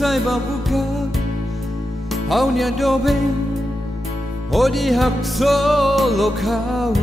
saiba buka Au nia dobe Odi hak solo kau.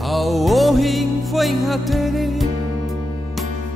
Au ohing foing hatere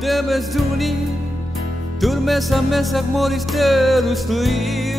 Debes duni Turmesa mesak moris terus liu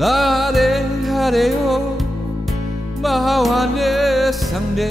la de, ha de, o mahawane sang de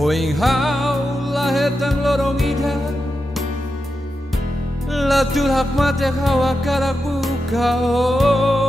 Oing hau la hetang lorong ida La tulhak mate hawa karabuka oh.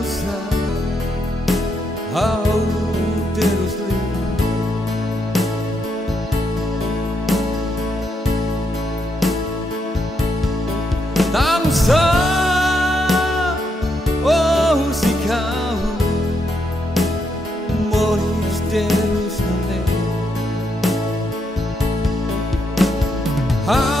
How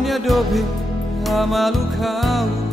nya dobe amalukau Au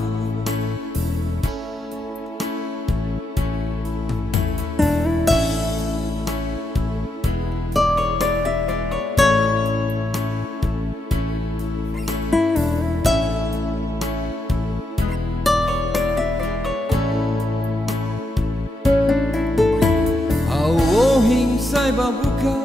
ohing sai babuka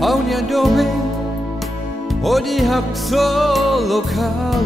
Au nya dobe Odi hak solo kau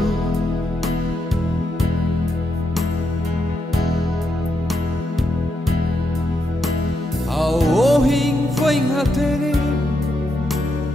Au ohing foing hatere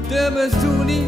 Debes duni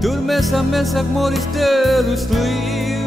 Turmesa mesak moris terus liu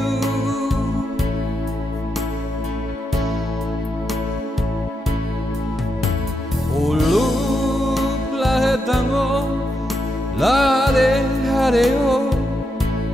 mareo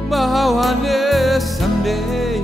mahawane someday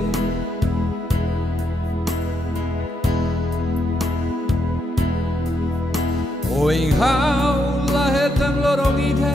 Oing hau lahetan lorong ida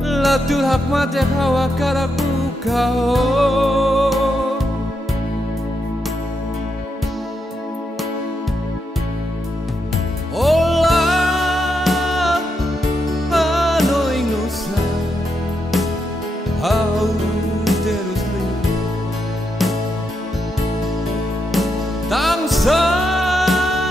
La tulhak mate hawa karapu kau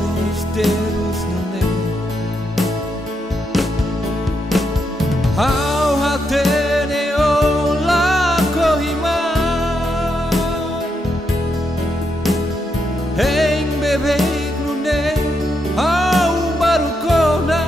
moris Deus não é. How hatene o la kohimai Hein bebe grune au barukona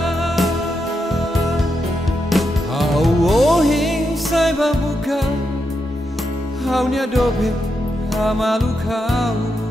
Au ohing sai babuka Au nya dobe amalukau